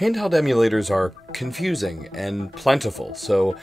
Handheld emulators are confusing and plentiful, so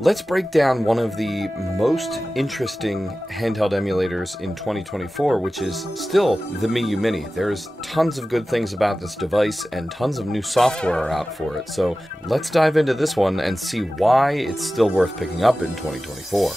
let's break down one of the most interesting handheld emulators in 2024, which is still the Miyoo Mini. There's tons of good things about this device and tons of new software are out for it, so let's dive into this one and see why it's still worth picking up in 2024.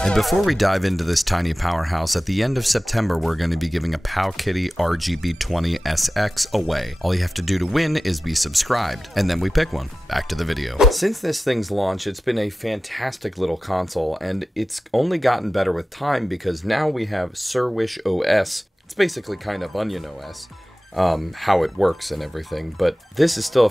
And before we dive into this tiny powerhouse, at the end of September, we're going to be giving a Powkiddy RGB20 SX away. All you have to do to win is be subscribed, and then we pick one. Back to the video. Since this thing's launch, it's been a fantastic little console, and it's only gotten better with time because now we have Surwish OS. It's basically kind of Onion OS. Um, how it works and everything, but this is still a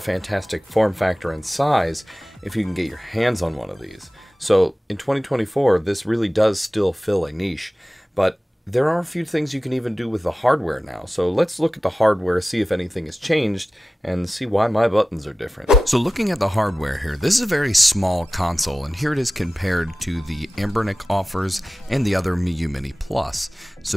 fantastic form factor and size if you can get your hands on one of these. So in 2024, this really does still fill a niche, but there are a few things you can even do with the hardware now. So let's look at the hardware, see if anything has changed, and see why my buttons are different. So looking at the hardware here, this is a very small console, and here it is compared to the Anbernic offers and the other Miyoo Mini Plus. So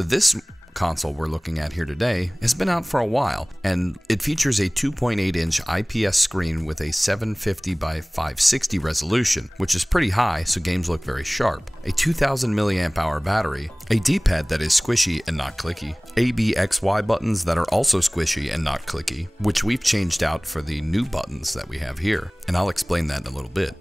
this console we're looking at here today has been out for a while, and it features a 2.8 inch IPS screen with a 750 by 560 resolution, which is pretty high, so games look very sharp, a 2000 milliamp hour battery, a D-pad that is squishy and not clicky, ABXY buttons that are also squishy and not clicky, which we've changed out for the new buttons that we have here, and I'll explain that in a little bit.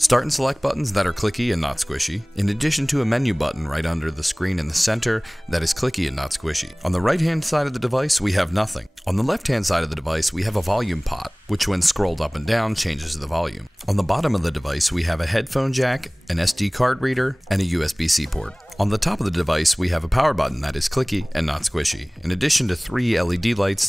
Start and select buttons that are clicky and not squishy, in addition to a menu button right under the screen in the center that is clicky and not squishy. On the right hand side of the device, we have nothing. On the left hand side of the device, we have a volume pot, which when scrolled up and down changes the volume. On the bottom of the device, we have a headphone jack, an SD card reader, and a USB-C port. On the top of the device, we have a power button that is clicky and not squishy, in addition to three LED lights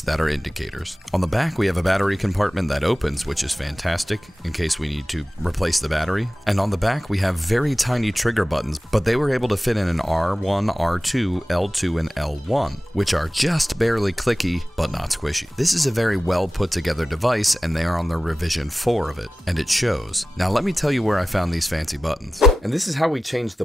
that are indicators. On the back, we have a battery compartment that opens, which is fantastic in case we need to replace the battery. And on the back, we have very tiny trigger buttons, but they were able to fit in an R1, R2, L2, and L1, which are just barely clicky, but not squishy. This is a very well put together device, and they are on the revision 4 of it, and it shows. Now let me tell you where I found these fancy buttons. And this is how we change the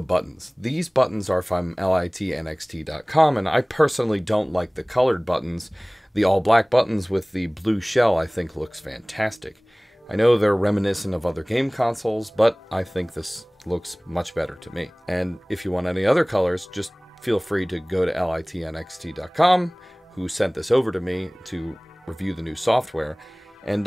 buttons. These buttons buttons are from litnxt.com, and I personally don't like the colored buttons. The all black buttons with the blue shell I think looks fantastic. I know they're reminiscent of other game consoles, but I think this looks much better to me. And if you want any other colors, just feel free to go to litnxt.com, who sent this over to me to review the new software, and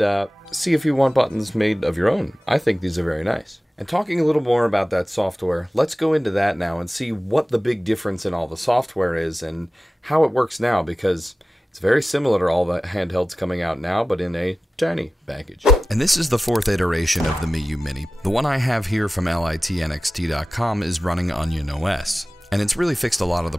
uh, see if you want buttons made of your own. I think these are very nice. And talking a little more about that software, let's go into that now and see what the big difference in all the software is and how it works now because it's very similar to all the handhelds coming out now, but in a tiny package. And this is the fourth iteration of the Miyoo Mini. The one I have here from litnxt.com is running Onion OS and it's really fixed a lot of the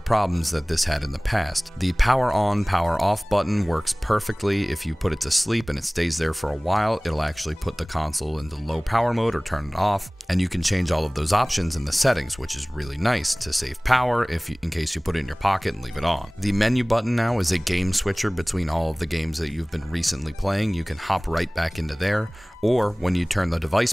problems that this had in the past. The power on, power off button works perfectly. If you put it to sleep and it stays there for a while, it'll actually put the console into low power mode or turn it off and you can change all of those options in the settings, which is really nice to save power if you, in case you put it in your pocket and leave it on. The menu button now is a game switcher between all of the games that you've been recently playing. You can hop right back into there, or when you turn the device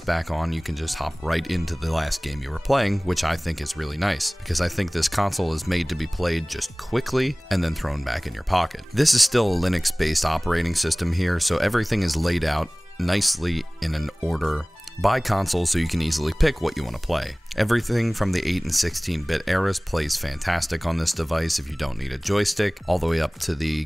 back on, you can just hop right into the last game you were playing, which I think is really nice, because I think this console is made to be played just quickly and then thrown back in your pocket. This is still a Linux-based operating system here, so everything is laid out nicely in an order by consoles so you can easily pick what you want to play. Everything from the 8 and 16-bit eras plays fantastic on this device if you don't need a joystick, all the way up to the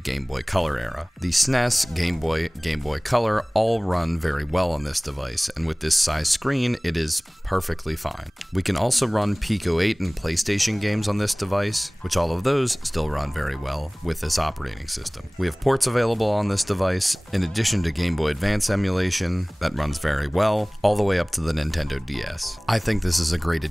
Game Boy Color era. The SNES, Game Boy, Game Boy Color all run very well on this device, and with this size screen, it is perfectly fine. We can also run Pico 8 and PlayStation games on this device, which all of those still run very well with this operating system. We have ports available on this device, in addition to Game Boy Advance emulation that runs very well, all the way up to the Nintendo DS. I think this is a great great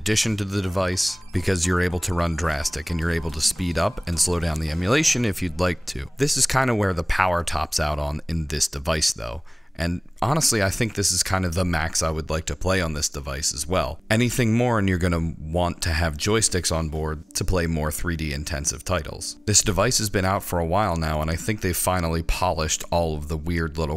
addition to the device because you're able to run DraStic and you're able to speed up and slow down the emulation if you'd like to. This is kind of where the power tops out on in this device though And honestly, I think this is kind of the max I would like to play on this device as well. Anything more and you're going to want to have joysticks on board to play more 3D intensive titles. This device has been out for a while now and I think they've finally polished all of the weird little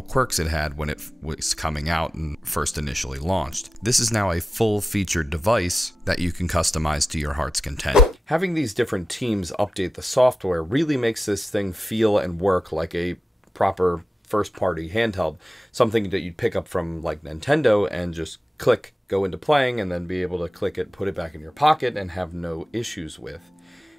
quirks it had when it was coming out and first initially launched. This is now a full featured device that you can customize to your heart's content. Having these different teams update the software really makes this thing feel and work like a proper first party handheld, something that you'd pick up from like Nintendo and just click, go into playing, and then be able to click it, put it back in your pocket, and have no issues with.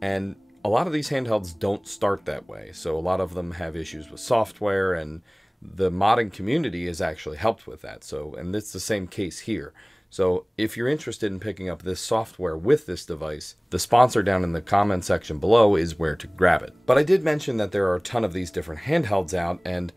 And a lot of these handhelds don't start that way. So a lot of them have issues with software and the modding community has actually helped with that. So, and it's the same case here. So if you're interested in picking up this software with this device, the sponsor down in the comment section below is where to grab it. But I did mention that there are a ton of these different handhelds out and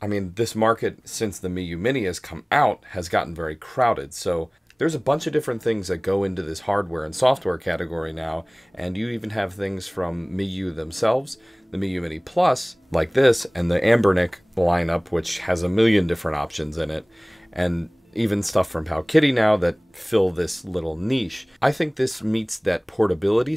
I mean, this market since the Miyoo Mini has come out has gotten very crowded. So there's a bunch of different things that go into this hardware and software category now, and you even have things from Miyoo themselves, the Miyoo Mini Plus, like this, and the Anbernic lineup, which has a million different options in it, and even stuff from Powkiddy now that fill this little niche. I think this meets that portability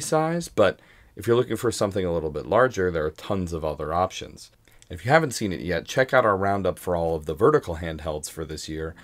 size, but if you're looking for something a little bit larger, there are tons of other options. If you haven't seen it yet, check out our roundup for all of the vertical handhelds for this year.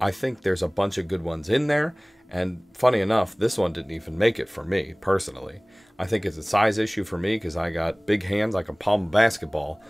I think there's a bunch of good ones in there, and funny enough, this one didn't even make it for me, personally. I think it's a size issue for me because I got big hands, I can palm a basketball,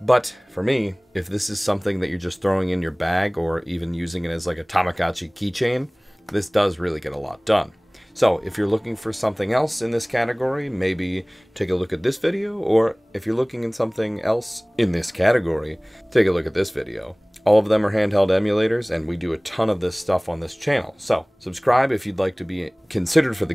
but for me, if this is something that you're just throwing in your bag or even using it as like a Tamagotchi keychain, this does really get a lot done. So if you're looking for something else in this category, maybe take a look at this video, or if you're looking in something else in this category, take a look at this video. All of them are handheld emulators, and we do a ton of this stuff on this channel. So subscribe if you'd like to be considered for the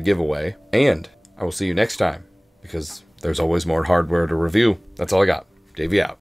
giveaway, and I will see you next time, because there's always more hardware to review. That's all I got. Davey out.